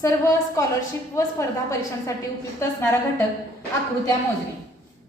सर्व स्कॉलरशिप व स्पर्धा परीक्षांसाठी उपयुक्त असणारा घटक आकृत्या मोजणे.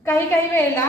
काही काही वेळेला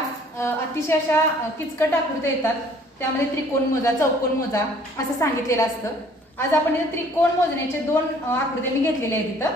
अतिशय अशा किचकट आकृत्या येतात. त्यामध्ये त्रिकोण मोजा चौकोन मोजा असं सांगितलेलं असतं. आज आपण इथं त्रिकोण मोजण्याचे दोन आकृत्या मी घेतलेले आहेत इथं.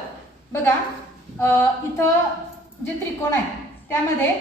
बघा इथं जे त्रिकोण आहे त्यामध्ये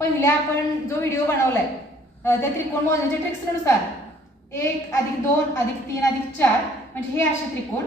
पहिल्या आपण जो व्हिडिओ बनवला आहे त्या त्रिकोण मोजण्याच्या ट्रिक्सनुसार एक अधिक दोन अधिक तीन अधिक चार म्हणजे हे असे त्रिकोण.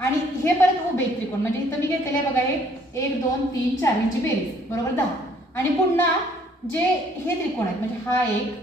आणि हे परत एक त्रिकोण म्हणजे इथं मी घेतलेले आहे बघा हे एक दोन तीन चार यांची बेरीज. बरोबर? दहा आणि पुन्हा जे हे त्रिकोण आहेत म्हणजे हा एक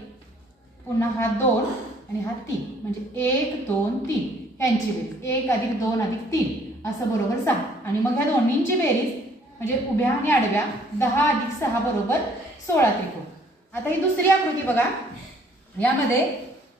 पुन्हा हा दोन आणि हा तीन. म्हणजे एक दोन तीन यांची बेरीज. एक अधिक दोन अधिक तीन. असं बरोबर सहा आणि मग ह्या दोन्हींची बेरीज म्हणजे उभ्या आणि आडव्या दहा अधिक सहा बरोबर सोळा त्रिकोण. आता ही दुसरी आकृती बघा. यामध्ये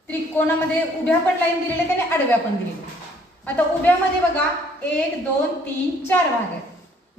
त्रिकोणामध्ये उभ्या पण लाईन दिलेल्या आहेत आणि आडव्या पण दिलेल्या आता उभ्यामध्ये बघा एक दोन तीन चार भाग आहेत.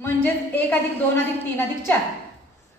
म्हणजेच एक अधिक दोन अधिक तीन अधिक चार.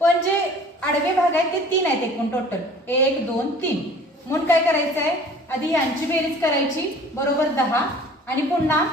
पण जे आडवे भाग आहेत ते तीन आहेत एकूण टोटल एक दोन तीन. म्हणून काय करायचं आहे आधी यांची बेरीज करायची बरोबर दहा. आणि पुन्हा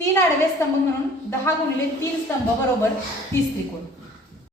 तीन आडवे स्तंभ म्हणून दहा गुणिले तीन स्तंभ बरोबर तीस त्रिकोण.